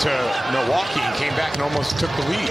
to Milwaukee and came back and almost took the lead.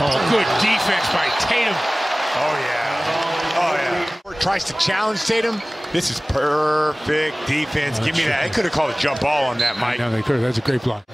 Oh, good defense by Tatum. Oh, yeah. Oh, yeah. Tries to challenge Tatum. This is perfect defense. Oh, Give me that. They could have called a jump ball on that, Mike. No, they could have. That's a great block.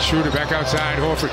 Schroeder back outside. Horford.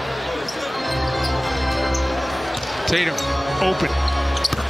Tatum open.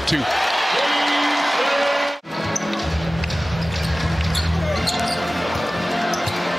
Two.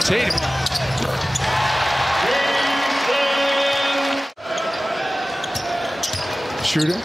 Tatum. Schroeder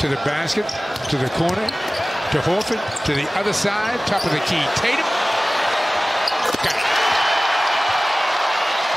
to the basket, to the corner, to Horford, to the other side, top of the key. Tatum. Got it.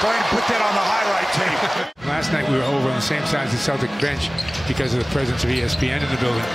Go ahead and put that on the highlight tape. Last night we were over on the same side as the Celtic bench because of the presence of ESPN in the building.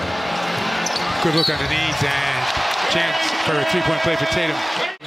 Good look on underneath and chance for a three-point play for Tatum.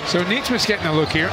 So Nietzsche's getting a look here.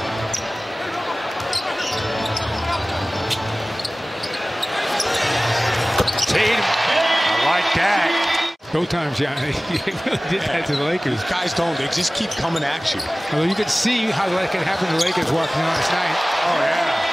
That. Go times, yeah. He really did that to the Lakers. Guys don't. They just keep coming at you. Although you could see how that could happen to the Lakers walking in last night. Oh, yeah.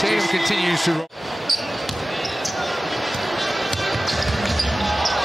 Tatum continues to roll.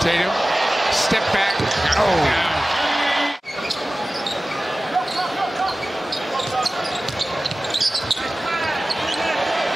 Tatum, step back. Oh. Down.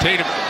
Tatum,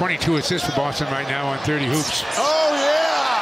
22 assists for Boston right now on 30 hoops. Oh, yeah.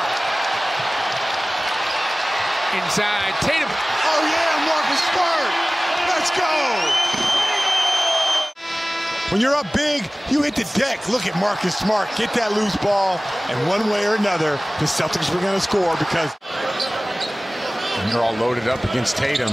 Inside, Tatum. Oh, yeah, Marcus Smart. Let's go. When you're up big, you hit the deck. Look at Marcus Smart. Get that loose ball. And one way or another, the Celtics were going to score because and they're all loaded up against Tatum.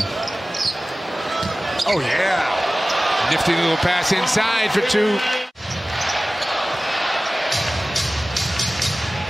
Oh, yeah. Nifty little pass inside for two.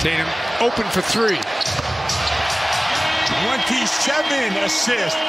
Tatum open for three. 27 assists.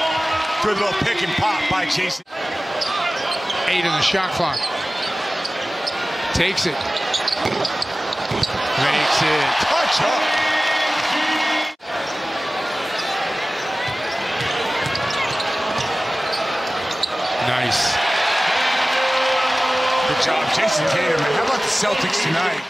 Good little pick and pop by Jayson. Eight in the shot clock. Takes it. Makes it. Touch up. Nice. Good job, Jayson Tatum. How about the Celtics tonight?